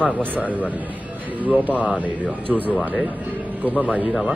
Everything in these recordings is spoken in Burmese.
Hi what's up everybody ဥရောပနေပြီးတော့ကြိုးဆိုပါတယ်ကိုမတ်မှာရေးတာပါ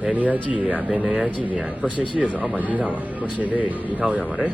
ဘယ်နေရာကြည့်ရဘယ်နေရာကြည့်နေရ question ရှိရဆိုအောက်မှာရေးတာပါ question လေးရေးထားရပါတယ်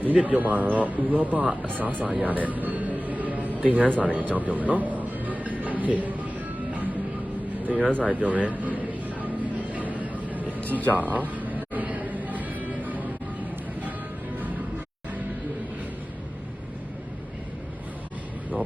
ဒီနေ့ပြောမှာတော့ဥရောပအစားအစာရတဲ့သင်ခန်းစာတွေအကြောင်းပြောမယ်နော် Okay သင်ခန်းစာပြောမယ်ကြည့်ကြအောင်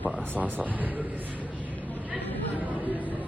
ပါအစားစား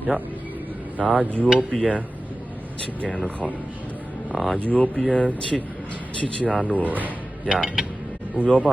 ရဒါ European chicken လို့ခေါ်တယ်အာ European chick chicken လို့ရဥရောပ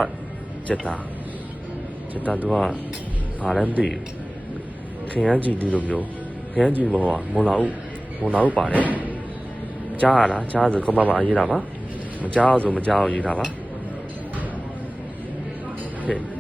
စက်တာစက်တာသူကဘာလဲမသိဘူးခင်ရန်ကြည်ဒီလိုမျိုးခင်ရန်ကြည်မဟုတ်ပါမွန်လာဥမွန်လာဥပါတယ်ကြားရလားကြားဆိုကမ္ဘာမှာရေးတာပါမကြားဆိုမကြားအောင်ရေးတာပါโ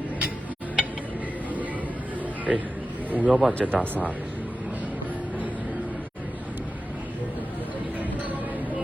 ဥရောပစက်တာစား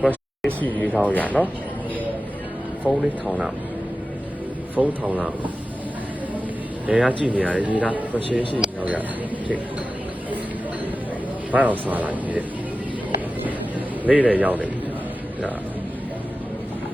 ဘာရှိရေးထားရနော်ဖုန်းလေးထောင်လာဖုန်းထောင်လာနေရာကြည့်နေရတယ်ရေးတာဘာရှိရှိရေးထားရဖြစ်ဘာအောင်စားလာကြီးလေလေးလည်းရောက်တယ်ဒါ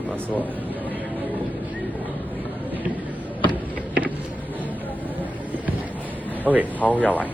အဆော โอเคဖောင်းရောက်ပါ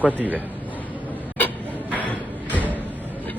ကွက်တီပဲ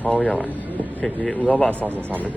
ဖောင်းရောက်ပါโอเคဒီဥရောပအစားစားစားမယ်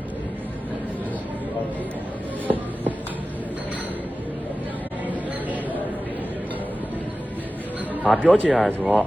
ဘာပြောချင်ရလဲဆိုတော့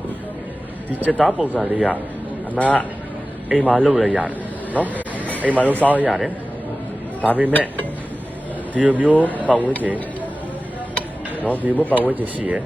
ဒီစက်သားပုံစံလေးကအမှန်ကအိမ်မှာလုပ်ရရတယ်เนาะအိမ်မှာလုပ်စားရရတယ်ဒါပေမဲ့ဒီလိုမျိုးပတ်ဝန်းကျင်เนาะဒီလိုမျိုးပတ်ဝန်းကျင်ရှိရယ်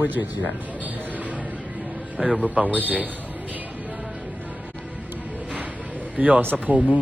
ဝန်းကျင်ကြည့်လိုက်အဲ့လိုမျိုးပတ်ဝန်းကျင်ပြီးတော့စဖုံမူ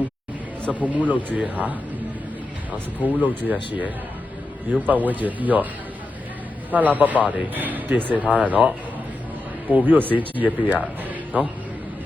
စဖုံမူလောက်ကျွေးဟာအော်စဖုံမူလောက်ကျွေးရရှိရယ်ဒီလိုပတ်ဝန်းကျင်ပြီးတော့လှလှပပတွေပြင်ဆင်ထားတယ်တော့ပို့ပြီးတော့ဈေးကြီးရပေးရနော်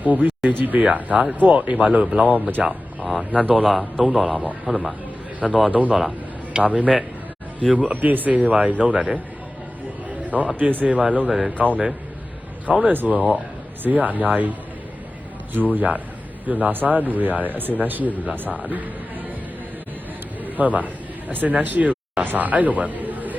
ပို့ပြီးဈေးကြီးပေးရဒါကိုယ့်အိမ်မှာလို့ဘယ်လောက်မှမကြောက်အာ2ဒေါ်လာ3ဒေါ်လာပေါ့ဟုတ်တယ်မလား2ဒေါ်လာ3ဒေါ်လာဒါပေမဲ့ဒီလိုမျိုးအပြည့်စင်တွေပါလောက်တယ် နော်အပြည့်စင်ပါလုံးတယ်ကောင်းတယ်ကောင်းတယ်ဆိုတော့ဈေးကအများကြီးယူလို့ရတယ်ပြီးတော့လာစားတဲ့လူတွေရတယ်အစင်တန်းရှိတဲ့လူလာစားရတယ်ဟုတ်ပါအစင်တန်းရှိတဲ့လူလာစားအဲ့လိုပဲ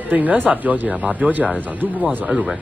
တင်ကန်းစာပြောချင်တာဘာပြောချင်ရလဲဆိုတော့လူဘဝဆိုအဲ့လိုပဲ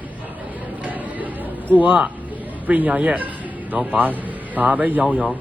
ကိုကပညာရဲ့နော်ဘာဘာပဲရောင်းရောင်း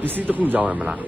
ပစ္စည်းတစ်ခုရောင်းရမလား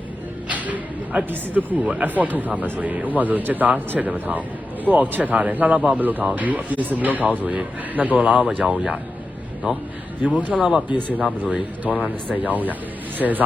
အဲ့ပစ္စည်းတစ်ခုကို effort ထုတ်ထားမှဆိုရင်ဥပမာဆိုစက်သားချက်တယ်မထားဘူး ကိုယ့်အောင်ချက်ထားတယ်လှလှပမလုပ်ထားဘူးဒီလိုအပြင်စင်မလုပ်ထားဘူးဆိုရင်2ဒေါ်လာမှရောင်းရတယ်နော်ဒီမိုးလှလှပပြင်ဆင်ထားမှဆိုရင်ဒေါ်လာ20ရောင်းရ10စ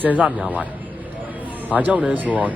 10စများပါတယ်ဘာကြောင့်လဲဆိုတော့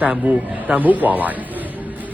တန်ဖိုးတန်ဖိုးကွာပါတယ်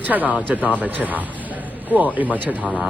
ချက်တာစက်သားပဲချက်ထားကိုယ့်အောင်အိမ်မှာချက်ထားတာ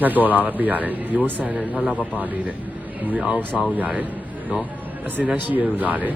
2ဒေါ်လာပဲပေးရတယ်ဒီလိုဆန်တယ်လှလှပပလေးတဲ့လူတွေအောင်စောင်းရတယ်နော်အစင်တန်းရှိရလို့လာတယ်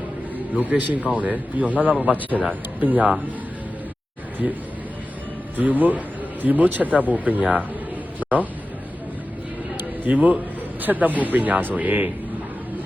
location ကောင်းတယ်ပြီးတော့လှလှပပချက်တာပညာဒီ ဒီမို့ဒီမို့ချက်တတ်ဖို့ပညာနော်ဒီမို့ချက်တတ်ဖို့ပညာဆိုရင်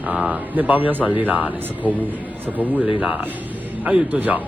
အာနှစ်ပေါင်းများစွာလေ့လာရတယ်စဖုံမှုစဖုံမှုလေ့လာရတယ်အဲ့ဒီတော့ကြောင့်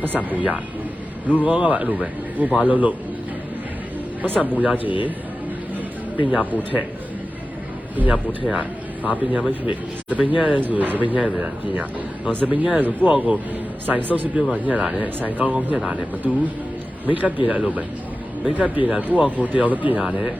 ပတ်စံပူရတယ်လူတော်ကပဲအဲ့လိုပဲကိုဘာလုပ်လို့ပတ်စံပူရခြင်းရင်ပညာပူထက်ပညာပူထက်ရတယ်ဘာပညာမရှိဖြစ်စပင်ညက်ရဲဆိုရင်စပင်ညက်ရဲပဲပညာတော့စပင်ညက်ရဲဆိုကိုယ့်အကိုဆိုင်စုပ်စပြုတ်ကညက်လာတယ်ဆိုင်ကောင်းကောင်းညက်လာတယ်မတူဘူး မိတ်ကပ်ပြေတယ်အဲ့လိုပဲမိတ်ကပ်ပြေတာကိုယ့်အကိုတယောက်လည်းပြင်ရတယ်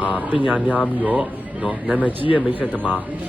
အာပညာများပြီးတော့နော်နာမည်ကြီးရဲ့မိတ်ကပ်တမ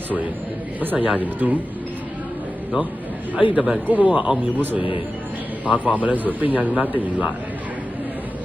ဆိုရင်ပတ်စံရခြင်းမတူဘူးနော်အဲ့ဒီတပတ်ကိုယ့်ဘဝအောင်မြင်ဖို့ဆိုရင်ဘာကွာမလဲဆိုရင်ပညာများတင်ယူလာတယ်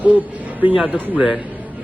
ကိုပညာတစ်ခုလည်း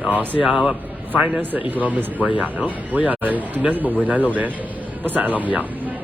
အာဆရာက finance and economics ဘွဲရတယ်နော်ဘွဲရတယ်ဒီနေ့စမဝင်လိုက်လို့တယ်ပတ်စံအလောက်မရ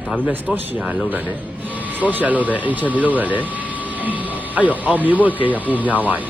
ဒါပေမဲ့ stock share လောက်တယ် stock share လောက်တယ် HMB လောက်တယ် အဲ့ရောအောင်မြင်ဖို့ကြရပိုများပါတယ်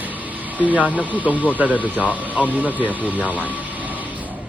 ပညာနှစ်ခုသုံးခုတက်တဲ့အတွက်ကြောင့်အောင်မြင်တဲ့ကြရပိုများပါတယ်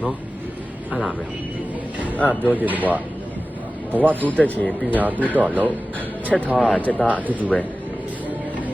နော်အဲ့ဒါပဲအဲ့ပြောချင်တယ်ကွာဘဝတိုးတက်ခြင်းပညာတိုးတော့လို့ချက်ထားတာစက်သားအတူတူပဲ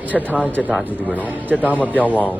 ချက်ထားစက်သားအတူတူပဲနော်စက်သားမပြောင်းအောင်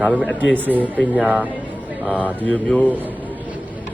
ဒါပေမဲ့အပြည့်စင်ပညာအာဒီလိုမျိုး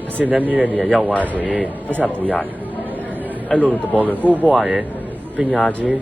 အစင်တမ်းမြင့်တဲ့နေရာရောက်သွားဆိုရင်ပတ်စပ်ပူရတယ်အဲ့လိုသဘောပဲကိုယ့်ဘဝရဲ့ပညာချင်း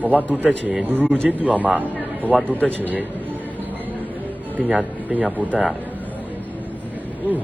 ဘဝတိုးတက်ချင်ရင်လူလူချင်းတူအောင်မှဘဝတိုးတက်ချင်ရင်ပညာပညာပို့တတ်ရတယ်อืม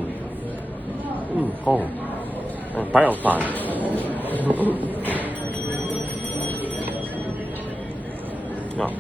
อืมကောင်းအဲ့ဘိုင်အောင်ဖန်နော်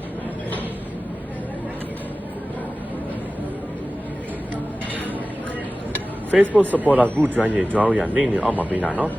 Facebook supporter group join ရေ join ရနေနေအောက်မှာပေးတာနော်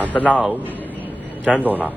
အတလားအောင်ကျန်းတော်လား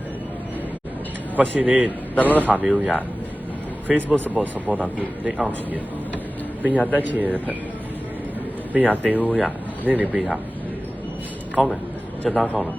question လေးတလားတစ်ခါမေးလို့ရ Facebook support supporter group နေအောက်ရှိရပညာတက်ချင်ရဖက်ပညာတင်လို့ရနေနေပေးတာကောင်းတယ်စက်သားကောင်းတယ်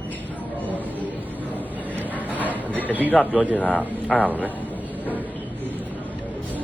အဓိကပြောချင်တာအဲ့ဒါပါပဲ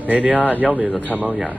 နေနေကရောက်နေဆိုခံမောင်းရတယ်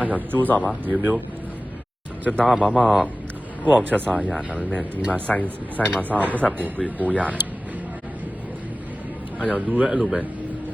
အဲ့ကြောင့်စူးစမ်းပါဒီလိုမျိုးစက်သားကဘာမှကိုယ့်အောင်ချက်စားရတာဒါပေမဲ့ဒီမှာဆိုင်ဆိုင်မှာစားအောင်ပတ်သက်ပို့ပို့ပို့ရတယ်အဲကြောင့်လူလည်းအဲ့လိုပဲ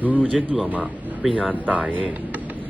လူလူချင်းတူအောင်မှပညာတာရင်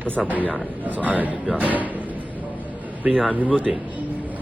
ပတ်သက်ဖို့ရတယ်ဆိုတော့အဲ့ဒါဒီပြောတာပညာအမျိုးမျိုးတင်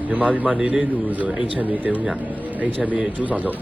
မြန်မာပြည်မှာနေတဲ့လူဆိုရင်အိမ်ချမ်းမြေတင်လို့ရအိမ်ချမ်းမြေအကျိုးဆောင်တော့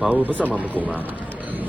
ဘာလို့ပတ်သက်မှမကုန်လား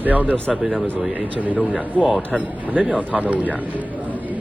တယောက်တယောက်ဆက်ပေးတယ်ဆိုရင်အိမ်ချမ်းမြေလုံးရကိုယ့်အောင်ထပ်မနေ့ပြောင်ထားလို့ရ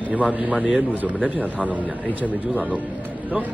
မြန်မာပြည်မှာနေတဲ့လူဆိုမနေ့ပြန်ထားလို့ရအိမ်ချမ်းမြေကျိုးဆောင်တော့နော်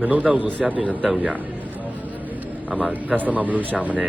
မနှုတ်တော့ဆိုဆရာတင်တော့ရအမှ customer ဘယ်လိုရှာမလဲ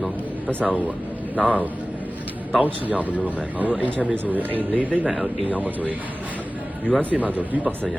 နော်ပတ်သက်ဖို့တော့တောင်းချီရဘယ်လိုလုပ်မလဲ။ဘာလို့အိမ်ချမ်းမေးဆိုရင်အိမ်လေးသိမ့်လိုက်အောင်အိမ်ရောက်မှာဆိုရင် US မှာဆို2%ရ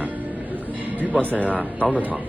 2%ကတောင်းတစ်ထောင်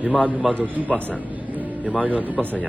မြန်မာပြည်မှာဆို2%မြန်မာပြည်မှာ2%ရ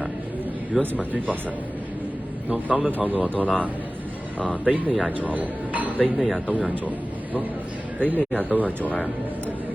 US မှာ3%နော်တောင်းတစ်ထောင်ဆိုတော့ဒေါ်လာ အာ300ကျော်ပေါ့300 300ကျော်နော်300 300ကျော်အဲ့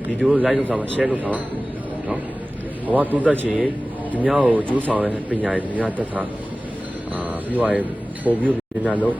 ဗီဒီယို like လုပ်တာပါ share လုပ်တာပါနော်ဘဝတိုးတက်ချင်ဒီများကိုကျိုးဆောင်တဲ့ပညာရေးဒီများတက်တာအာပြီးသွားရင်ပုံပြီးပြန်ပြန်လို့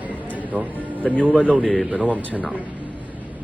နော်တစ်မျိုးပဲလုပ်နေဘယ်တော့မှမချမ်းသာဘူး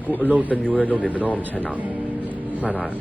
ကိုအလုပ်တစ်မျိုးပဲလုပ်နေဘယ်တော့မှမချမ်းသာဘူးမှန်လား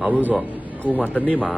ဘာလို့ဆိုတော့ကိုမှတစ်နေ့မှာ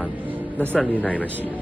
24နိုင်ပဲရှိတယ်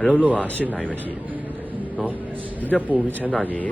အလုပ်လုပ်တာ8နိုင်ပဲရှိတယ်နော်ဒီတက်ပုံပြီးချမ်းသာရင်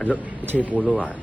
အလုပ်အချိန်ပိုလုပ်ရတယ်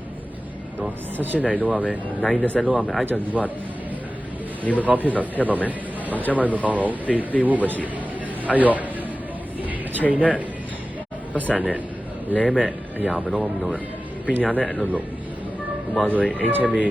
နော်16နိုင်လုပ်ရမယ်9 20လုပ်ရမယ်အဲကြောင့်ဒီကနေမကောင်းဖြစ်တော့ဖြစ်တော့မယ်။ကျမမကောင်းတော့တေးတေးဖို့ပဲရှိတယ်။အဲရောအချိန်နဲ့ပတ်စံနဲ့လဲမဲ့အရာဘယ်တော့မှမလုပ်နဲ့ပညာနဲ့အလုပ်လုပ်ဥပမာဆိုရင် HMA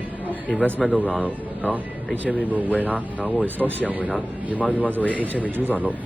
investment လုပ်တာတော့နော် HMA ကိုဝယ်တာဒါမှမဟုတ် stock share ဝယ်တာမြန်မာပြည်မှာဆိုရင် HMA ကျူးစွာလုပ်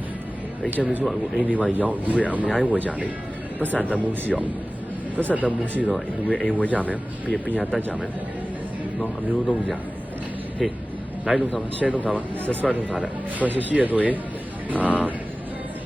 HMA ကျူးအခုအိမ်ဒီမှာရောင်းလူတွေအများကြီးဝယ်ကြတယ်ပတ်စံတမှုရှိတော့ ပတ်စံတမှုရှိတော့လူတွေအိမ်ဝယ်ကြမယ်ပြီးပညာတတ်ကြမယ်နော်အမျိုးလုံးကြဟေး like လုပ်တာပါ share လုပ်တာပါ subscribe လုပ်တာလည်း question ရှိရဆိုရင်အာ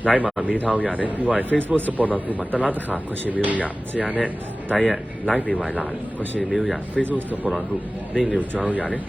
live မှာမေးထားလို့ရတယ်ပြီးသွားရင် Facebook supporter group မှာတစ်လားတစ်ခါ question မေးလို့ရဆရာနဲ့ direct live တွေမှာလာတယ် question မေးလို့ရ Facebook supporter group link လေးကို join လို့ရတယ်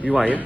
ပြီးသွားရင်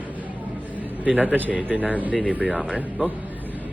တင်တဲ့တက်ချင်တင်တဲ့ link တွေပေးရပါတယ်နော်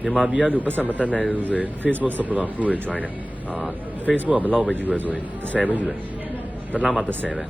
မြန်မာပြည်ကလူပတ်စံမတက်နိုင်လို့ဆိုရင် Facebook supporter group ကို join တယ်အာ Facebook ကဘယ်လောက်ပဲယူရဆိုရင်30ပဲယူတယ်တစ်လားမှာ30ပဲ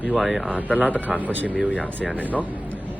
ပြီးသွားရင်အာတစ်လားတစ်ခါ question မေးလို့ရဆရာနဲ့နော်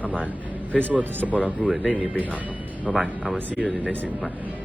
အမှန် Facebook supporter group ရဲ့ link တွေပေးထားတော့ bye bye I will see you in the next video bye